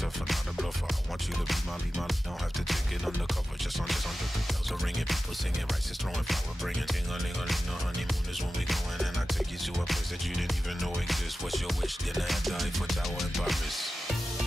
Tougher, not a bluffer. I want you to be my lead, my lead. Don't have to take it undercover. Just on, just on the bells are ringing. People singing, rice is throwing, flower bringing. Ting a ling a ling, the honeymoon is when we going. And I take you to a place that you didn't even know exists. What's your wish? Dinner at the Eiffel Tower in Paris.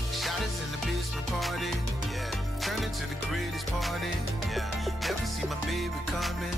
Shot us in the basement party. Yeah. Turn into the greatest party. Yeah. Never see my baby coming.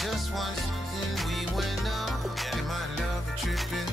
Just once, then we went up. Yeah. And my love a tripping.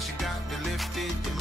She got me lifted.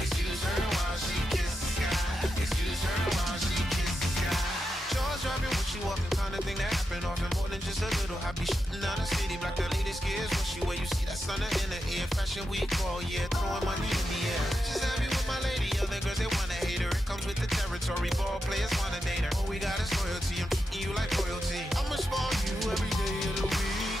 The air, fashion week all year, throwing money in the air. She's happy with my lady, other girls they wanna hate her. It comes with the territory, ball players wanna date her. All we got is loyalty, I'm treating you like royalty. I'ma spoil you every day of the week.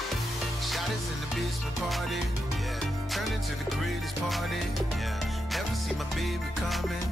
Shot is in the basement party. Yeah. Turn into the greatest party. Yeah. Never see my baby coming.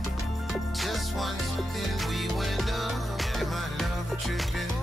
Just once, then we went up. And my love tripping.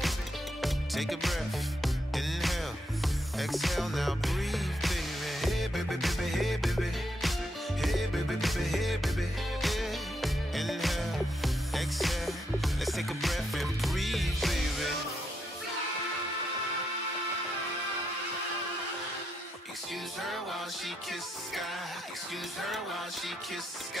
Excuse her while she kisses the sky. Excuse her while she kisses the sky.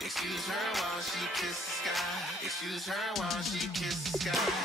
Excuse her while she kisses the sky. Excuse her while she kisses the sky.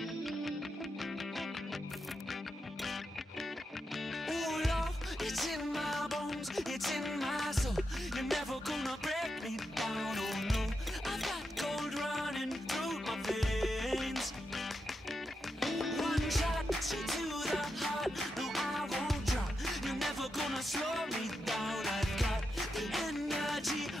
see